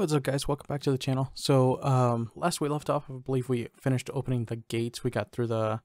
What's up guys, welcome back to the channel. So, um, last we left off, I believe we finished opening the gates. We got through the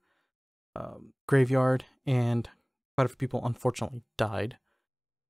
um, graveyard and quite a few people unfortunately died.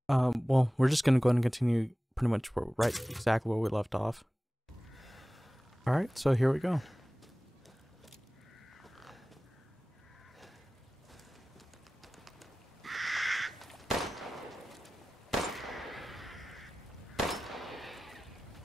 Um, well, we're just going to go ahead and continue pretty much right exactly where we left off. Alright, so here we go.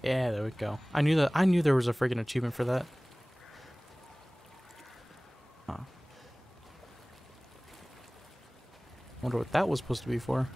Yeah, there we go. I knew that I knew there was a freaking achievement for that. Huh. Wonder what that was supposed to be for.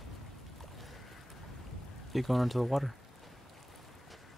Keep going into the water.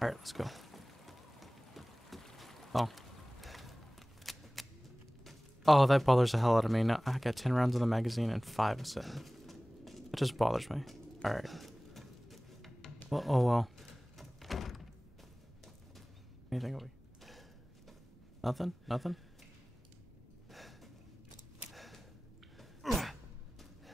Alright, let's go. Oh. Oh, that bothers the hell out of me. No, I got 10 rounds in the magazine and 5 a set. It just bothers me. Alright. Well, oh well. Anything we? Nothing? Nothing?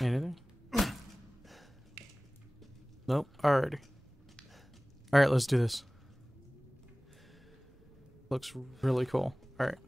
Anything? Nope. Alrighty. Alright, let's do this. Looks really cool. Alright.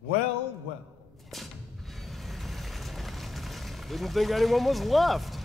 Well, well. Didn't think anyone was left.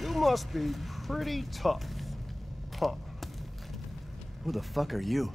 You must be pretty tough. Huh. Who the fuck are you?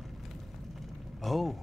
Oh,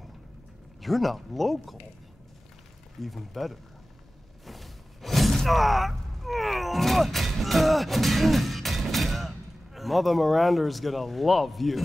you're not local. Even better. Mother Miranda's gonna love you.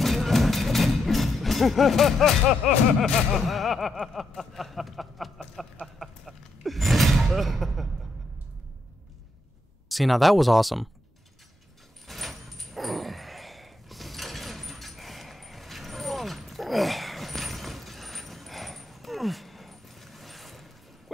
See, now that was awesome.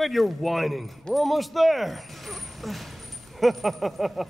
Quit your whining. We're almost there. The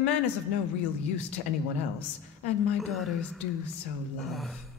man is of no real use to anyone else, and my daughters do so love.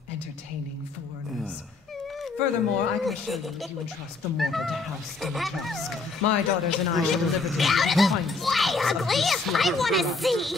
Furthermore, I can assure you if you entrust the mortal to House Dimitrescu, my daughters and I shall mm. deliver to you the finest. Way ugly! I want to see!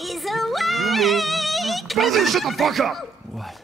He's awake! Both of shut the fuck up! What?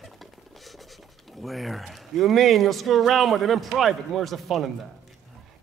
Where? You mean you'll screw around with him in private, and where's the fun in that?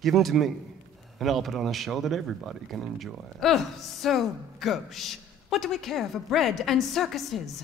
Give him to me, and I'll put on a show that everybody can enjoy. Ugh, so gauche. What do we care for bread and circuses?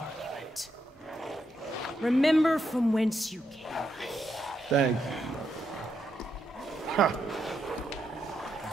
Remember from whence you came. Thank you. Huh.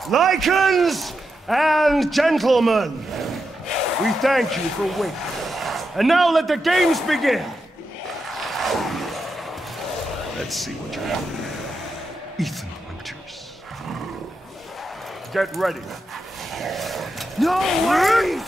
Lycans and gentlemen, we thank you for waiting. And now let the games begin. Let's see what you're doing. Ethan Winters. Get ready. No, wait!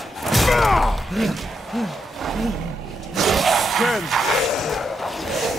Ah! Ten,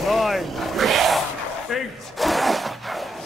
nine, eight,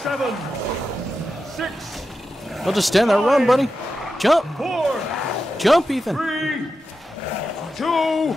seven, six, Don't just stand there, run, buddy. Jump! four, Jump, Ethan! three, two, one.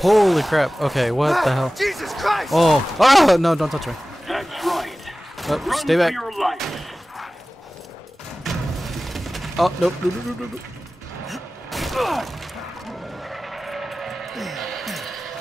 Holy crap. Okay, what the hell? Jesus Christ! Oh, oh, no, don't touch me. That's right. Oh, stay back. Oh, nope, nope, nope, nope, nope.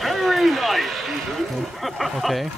Very nice, oh, okay.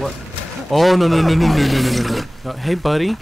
What? Oh, no, no, no, no, no, no, no, no, no. no. Hey, buddy.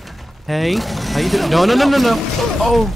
Hey. How you doing? No, no, no, no, no. Oh.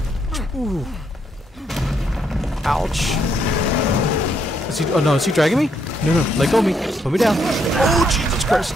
Ooh. Ouch. Is he, oh, no, is he dragging me? No, no, let go of me. Put me down. Oh, Jesus Christ.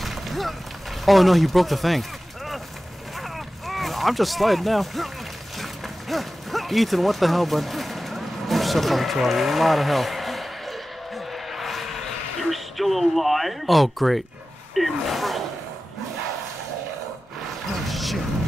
Oh, no, he broke the thing. I'm just sliding now. Ethan, what the hell, bud? You're suffering to a lot of hell. You're still alive? Oh great. Impressive.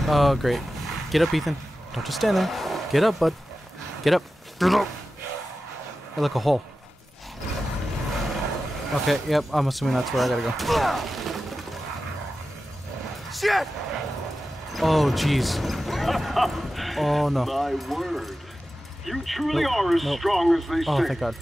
Oh, great. Get up, Ethan. Don't just stand there. Get up, bud. Get up. Get up. Hey, look, a hole. Okay, yep, I'm assuming that's where I gotta go. Shit! Oh, jeez. Oh, no. My word. You truly Nope, are as nope. strong as they say. Oh, thank God.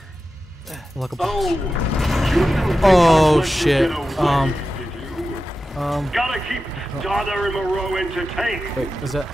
Look, a Oh, box. Oh, you shit. Um. Um, Gotta keep Donna and Moreau entertained. wait, is that...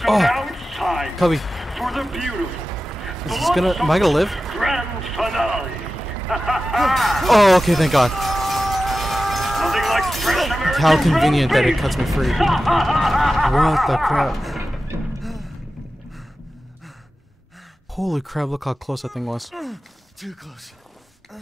So Oh. now it's time Cubby, for the beautiful. is this gonna... Am I gonna live? Grand finale. Oh, okay, thank God. How convenient that it cuts me free. What the crap? Holy crap, look how close that thing was. Too close.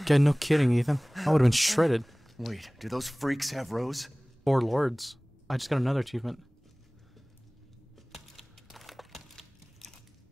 Yeah, no kidding, Ethan. I would have been shredded. Wait, do those freaks have Rose? Four lords. I just got another achievement.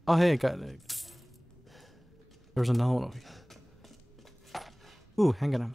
Oh, hey, I got it. There's another one over here. Ooh, hanging ammo.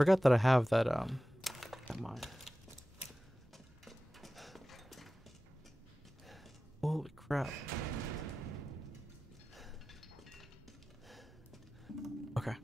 Forgot that I have that, um, that mine. Holy crap. Okay.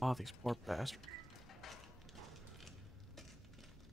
Oh, these poor bastards.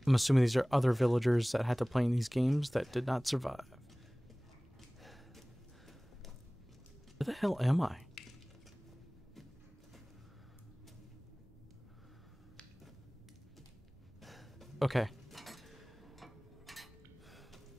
I'm assuming these are other villagers that had to play in these games that did not survive. The hell am I? Okay.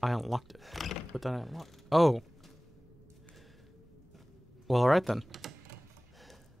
I unlocked it. But then I unlocked Oh. Well, alright then.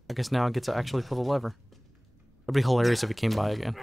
I guess now I get to actually pull the lever. That'd be hilarious if it came by again.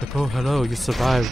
Like, oh, hello, you survived.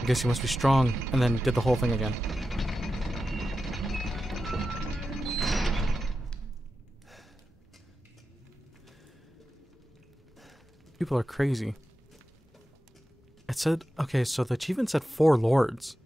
I guess you must be strong. And then did the whole thing again. People are crazy. It said, okay, so the achievement said four lords.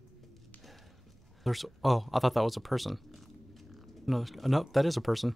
There's, oh, I thought that was a person. No, no, that is a person.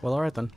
Well, alright then.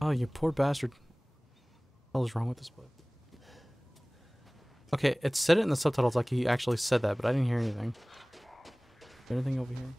Oh, you poor bastard. What is wrong with this book? Okay, it said it in the subtitles like he actually said that, but I didn't hear anything. Anything over here?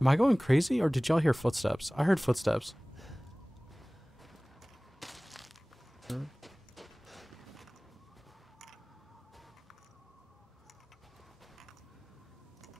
Am I going crazy, or did y'all hear footsteps? I heard footsteps.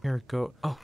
Here it go. Oh.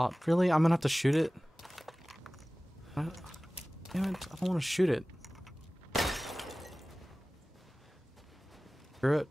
Oh, really? I'm gonna have to shoot it? I, damn it, I don't want to shoot it. Screw it.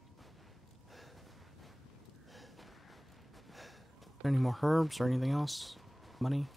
Are there any more herbs or anything else? Money?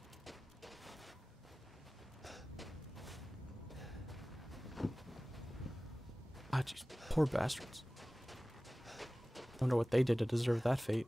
Ah, jeez. Poor bastards. I wonder what they did to deserve that fate.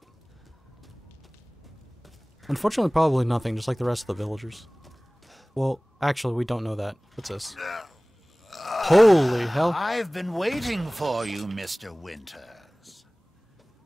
Unfortunately, probably nothing, just like the rest of the villagers. Well, actually, we don't know that. What's this? Holy hell. I've been waiting for you, Mr. Winters.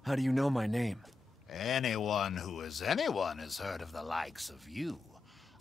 How do you know my name? Anyone who is anyone has heard of the likes of you.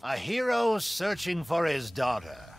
A hero searching for his daughter.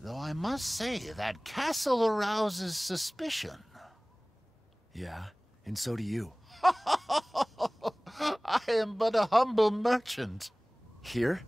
Though I must say, that castle arouses suspicion. Yeah, and so do you. I am but a humble merchant. Here?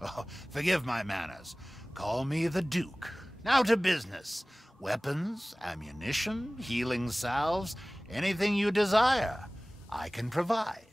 Oh, forgive my manners. Call me the Duke. Now to business. Weapons, ammunition, healing salves, anything you desire, I can provide.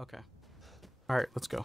Okay. All right, let's go.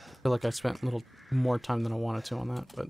I feel like I spent a little more time than I wanted to on that, but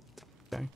okay.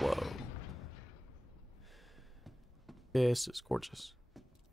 Whoa. This is gorgeous.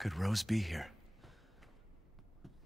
Could Rose be here?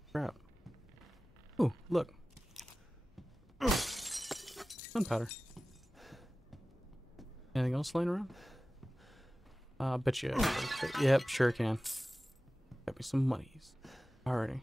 Crap. Ooh, look. Gunpowder. Anything else laying around? Uh, bet you. yep, sure can. Got me some monies. Alrighty.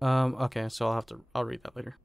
Um, okay, so I'll have to, I'll read that later.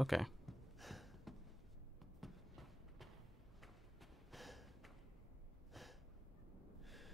Okay.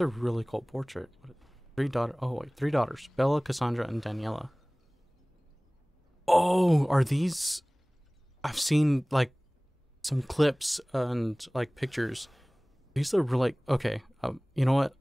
A really cool portrait. Three daughter. Oh wait, three daughters: Bela, Cassandra, and Daniela. Oh, are these? I've seen like some clips and like pictures. These are really okay. Um, you know what?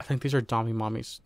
I think these are Dami Mommy's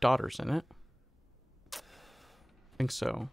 daughters in it. I think so.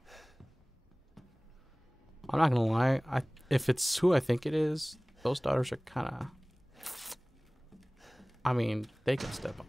I'm not gonna lie. I if it's who I think it is, those daughters are kind of. I mean, they can step on.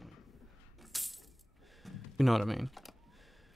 You know what I mean?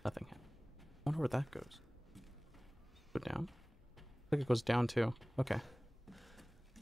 Nothing. happened. I wonder where that goes. Go down. I think it goes down too. Okay.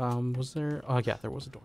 Um, was there? Oh yeah, there was a door.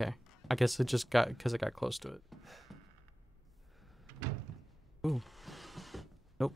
Okay. I guess it just got because it got close to it. Ooh. Nope.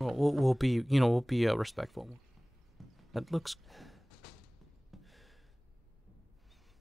Well, we'll, we'll be, you know, we'll be uh, respectful. That looks.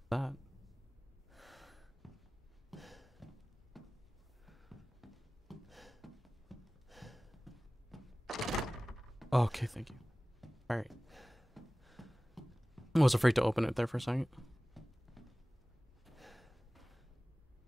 That. Okay, thank you. Alright. I was afraid to open it there for a second.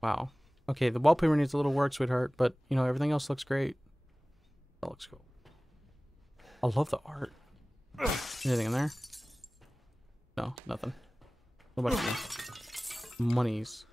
Wow. Okay, the wallpaper needs a little work, sweetheart, but, you know, everything else looks great. That looks cool. I love the art. Anything in there? No, nothing. What about? Monies.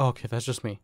Okay, that's just me.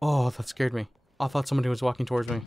Oh, that scared me. I thought somebody was walking towards me.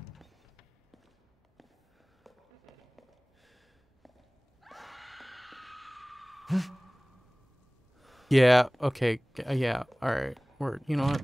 Yeah, okay. uh, Yeah, alright. We're, you know what?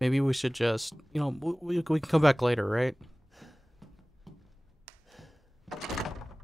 Maybe we should just, you know, we, we can come back later, right?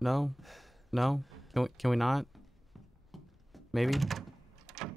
No? No? Can we, can we not? Maybe? Can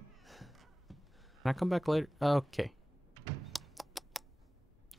I come back later? Okay.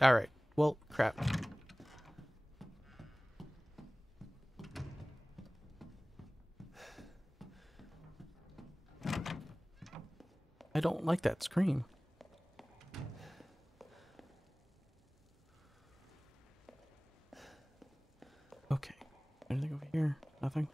Alright. Well, crap. Don't like that scream. Okay. Anything over here? Nothing?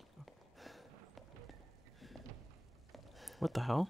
What the hell?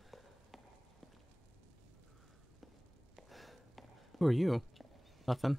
Who are you? Nothing.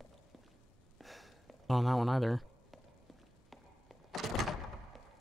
Not on that one either.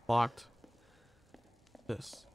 Locked. This.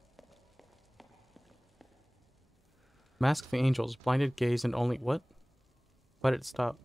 Mask the Angels, blinded gaze and only what? Did it stop?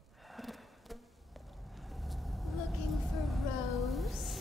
Looking for Rose?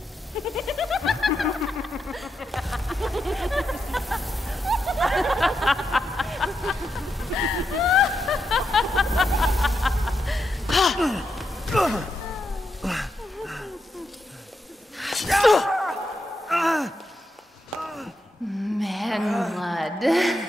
Man blood.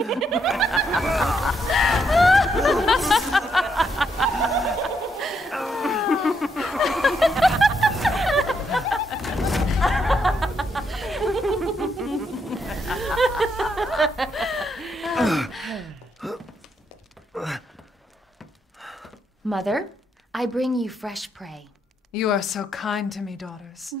Mother, I bring you fresh prey. You are so kind to me, daughters.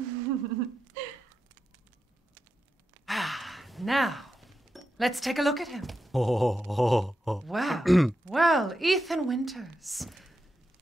ah, Now, let's take a look at him. Oh, Well, well, Ethan Winters.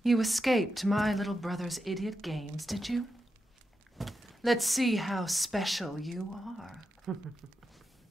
You escaped my little brother's idiot games, did you? Let's see how special you are.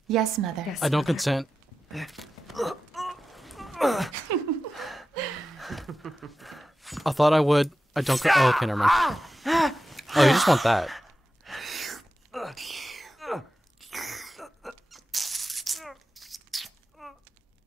Yes, Mother. I don't consent. I thought I would. I don't. Co- oh, okay, never mind. Oh, you just want that.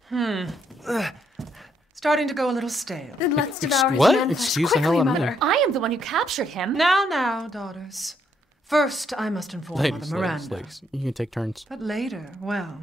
Hmm. Starting to go a little stale. Then let's devour his what? man flesh Excuse the hell quickly, out of me. Mother. I am the one who captured him. Now, now, daughters. First, I must inform Ladies, Mother ladies, Miranda. ladies. You can take turns. But later, well,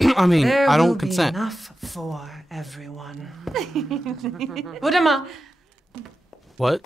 I mean, there I don't consent. be enough for everyone. Udama, What?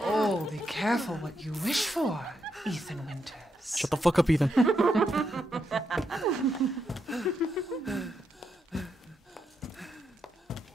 oh, be careful what you wish for, Ethan Winters. Shut the fuck up, Ethan.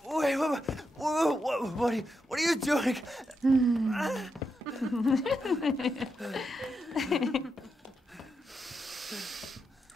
Wait, what, what, what, what, are, you, what are you doing?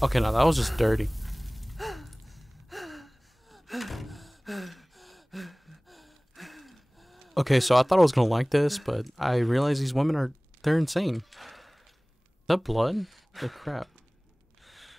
Okay, now that was just dirty. Okay, so I thought I was gonna like this, but I realize these women are they're insane. Is that blood? Holy crap.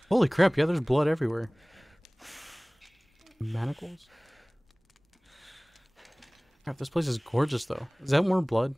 Holy crap, yeah, there's blood everywhere. Manacles? This place is gorgeous though. Is that more blood?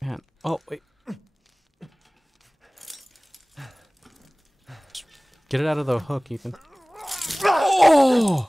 Man. Oh, wait. Just Get it out of the hook, Ethan. Oh!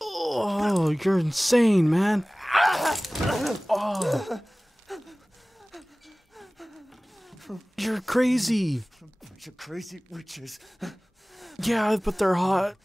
Oh, you're insane, man. Oh. You're crazy. Bunch of crazy witches. Yeah, but they're hot.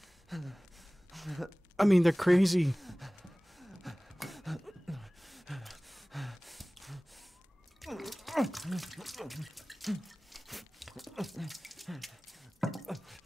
I mean, they're crazy.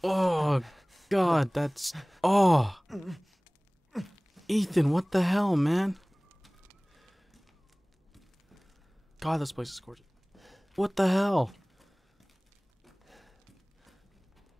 Oh, God, that's. Oh. Ethan, what the hell, man? God, this place is gorgeous. What the hell?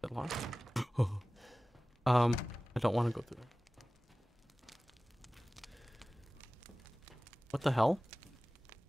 It locked? um, I don't want to go through there. What the hell?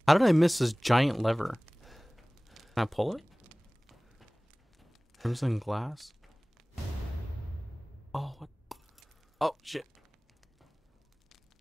How did I miss this giant lever? Can I pull it? Crimson glass? Oh, what? Oh, shit.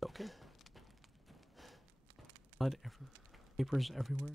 Okay. Blood everywhere. Papers everywhere.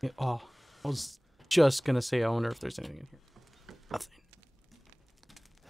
Yeah, oh, I was just gonna say, I wonder if there's anything in here. Nothing.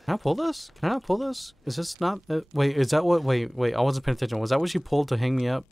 Can I pull this? Can I not pull this? Is this not? Uh, wait, is that what? Wait, wait. I wasn't paying attention. Was that what she pulled to hang me up?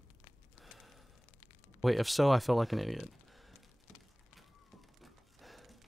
Wait, if so, I feel like an idiot.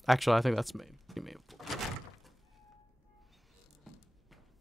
Actually, I think that's me.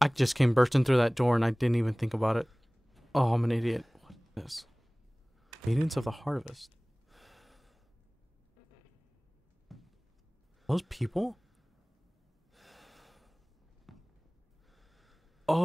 I just came bursting through that door and I didn't even think about it. Oh, I'm an idiot. What is this? Maidens of the Harvest. Those people?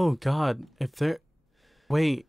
Oh god, if they're wait.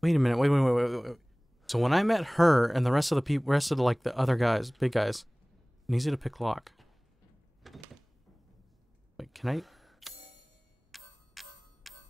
Wait a minute. Wait, wait, wait, wait, wait. So when I met her and the rest of the people, rest of the, like the other guys, big guys, an easy to pick lock. Wait, can I?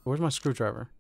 Where's my screwdriver?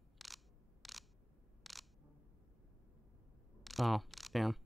Oh, damn.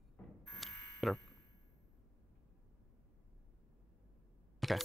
Better. Okay.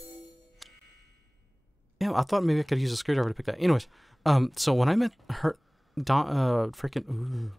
Damn, I thought maybe I could use a screwdriver to pick that. Anyways, um, so when I met her, Don, uh, freaking, ooh.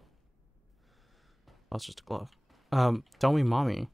That's just a glove. Um, Domi Mommy.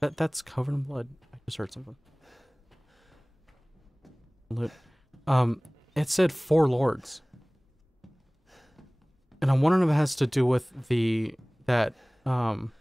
That, that's covered in blood. I just heard something. Loot. Um, it said four lords. And I'm wondering if it has to do with the, that, um,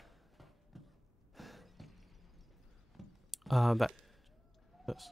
uh, that, this.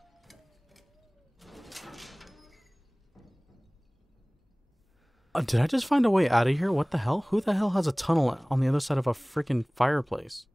Uh, did I just find a way out of here? What the hell? Who the hell has a tunnel on the other side of a freaking fireplace?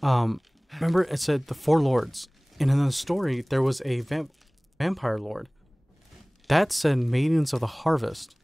Um, remember it said the four lords, and in the story there was a vamp- vampire lord. That said maidens of the harvest.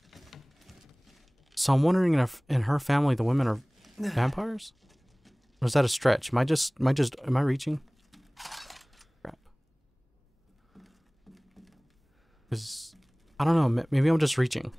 So I'm wondering if in her family the women are vampires? Or is that a stretch? Am I just am I just am I reaching? Crap. Cause I don't know, maybe I'm just reaching.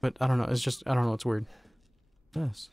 But I don't know, it's just I don't know, it's weird. Yes.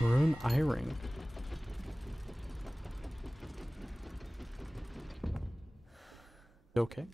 Rune eye ring. Okay.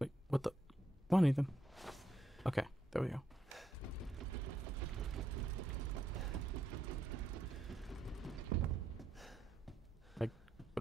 Wait, what the? Come on, Ethan. Okay, there we go.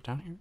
Down here.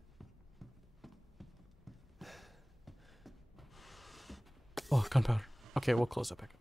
Oh, gunpowder. Okay, we'll close that back up.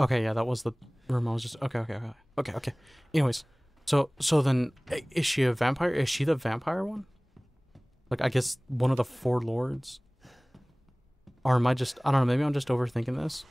Okay, yeah, that was the room I was just okay, okay, okay, okay, okay. Anyways, so so then is she a vampire? Is she the vampire one? Like I guess one of the four lords. Or am I just I don't know, maybe I'm just overthinking this.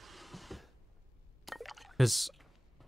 Cuz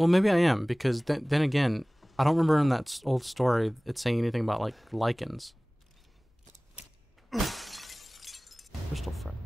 well maybe I am because then then again, I don't remember in that old story it saying anything about like Lycans. Crystal fragment.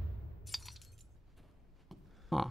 Huh.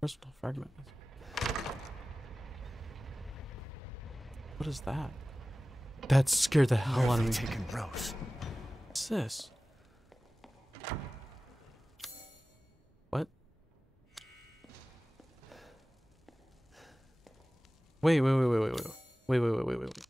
Crystal fragment. What is that? That scared the hell out of me. taken Rose? What's this? Wait, wait, wait, wait, wait, wait, wait, wait, wait, wait, wait.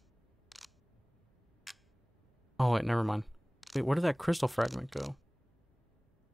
Oh wait, never mind. Wait, where did that crystal fragment go?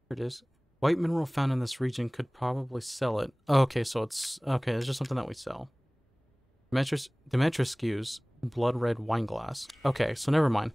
Here it is. White mineral found in this region could probably sell it. Oh, okay, so it's okay. It's just something that we sell. Demetrius, Dimitrescu's blood red wine glass. Okay, so never mind.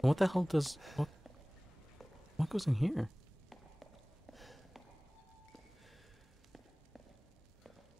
What the hell does what? What goes in here?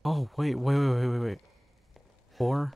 Oh wait, wait, wait, wait, wait, wait. Four,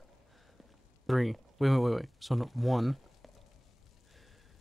three. Wait, wait, wait, wait. So no, one.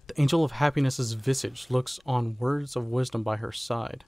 The angel of happiness's visage looks on words of wisdom by her side.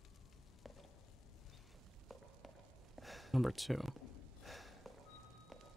Number two.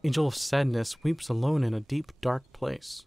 Angel of sadness weeps alone in a deep, dark place.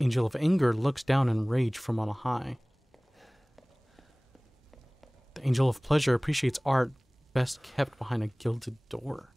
Angel of anger looks down in rage from on high. The angel of pleasure appreciates art best kept behind a gilded door.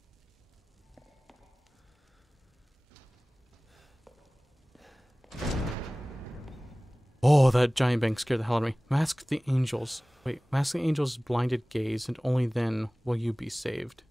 Oh, that giant bank scared the hell out of me. Mask the angels. Wait, mask the angels' blinded gaze, and only then will you be saved.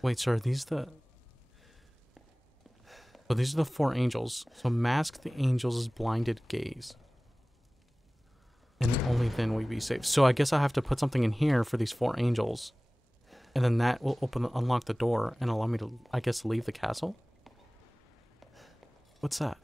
Wait, sir, are these the. So these are the four angels. So mask the angels' blinded gaze. And only then will you be safe. So I guess I have to put something in here for these four angels. And then that will open unlock the door and allow me to I guess leave the castle? What's that?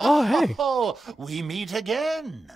Oh, hey. Oh, we meet again.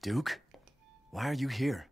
Duke, why are you here?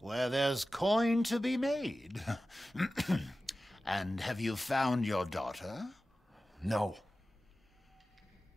Where there's coin to be made. and have you found your daughter? No.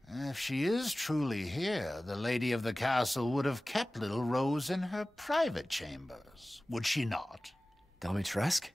If she is truly here, the lady of the castle would have kept little Rose in her private chambers, would she not? Dimitrescu?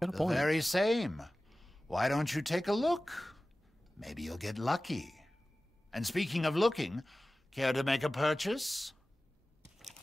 Got a The point. very same. Why don't you take a look? Maybe you'll get lucky. And speaking of looking, care to make a purchase?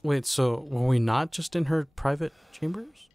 Wait, so were we not just in her private chambers?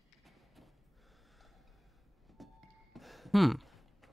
Hmm.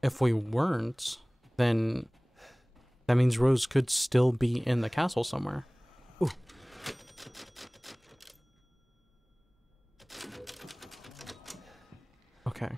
If we weren't, then that means Rose could still be in the castle somewhere. Ooh. Okay.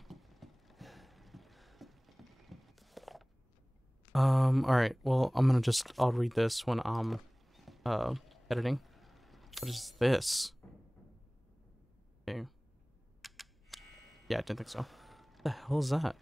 Um, alright, well, I'm gonna just, I'll read this when I'm, uh, editing. What is this? Okay. Yeah, I didn't think so. What the hell is that?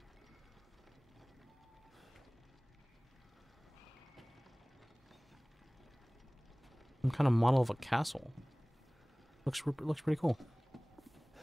Some kind of model of a castle. Looks looks pretty cool.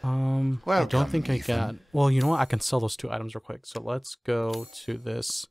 Um, well, I don't think I got. Well, you know what? I can sell those two items real quick. So let's go to this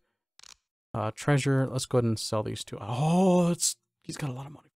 uh, treasure. Let's go ahead and sell these two. Oh, it's he's got a lot of money.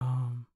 Um,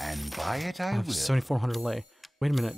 And buy it I I have will. 7,400 lei. Wait a minute.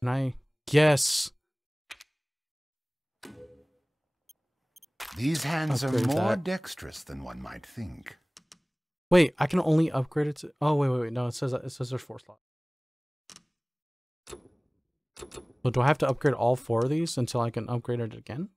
Can I? Yes. These hands are more that. dexterous than one might think. Wait, I can only upgrade it to. Oh wait, wait, wait. No, it says it says there's four slots. So do I have to upgrade all four of these until I can upgrade it again?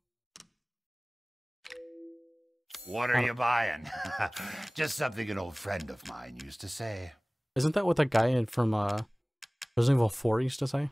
What are you buying? Just something an old friend of mine used to say. Isn't that what that guy from uh Resident Evil 4 used to say?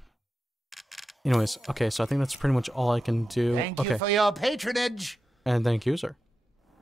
Anyways, okay, so I think that's pretty much all I can do. Thank okay, you for your patronage. And thank you, sir.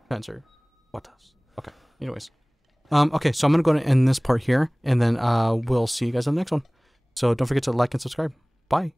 Answer. What else? Okay. Anyways, um, okay, so I'm gonna go to end this part here, and then uh, we'll see you guys on the next one. So don't forget to like and subscribe. Bye.